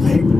they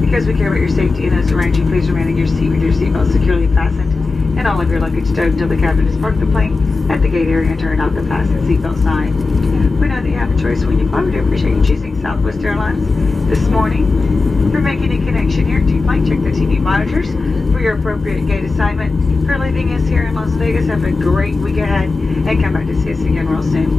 Because we care about your safety and those around you, please remain in your seat with your seatbelt securely fastened and all of your luggage stowed until the captain has parked the plane at the gate area and turned off the fasten seatbelt sign. We know that you have a choice when you fly. We do appreciate you choosing Southwest Airlines this morning. For making a connection here do your plane, check the TV monitors for your appropriate gate assignment. For leaving us here in Las Vegas, have a great week ahead and come back to see us again real soon.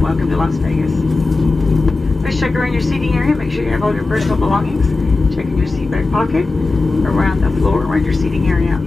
Welcome to Las Vegas. Please check around your seating area. Make sure you have all your personal belongings. Check in your seat back pocket, around the floor, around your seating area.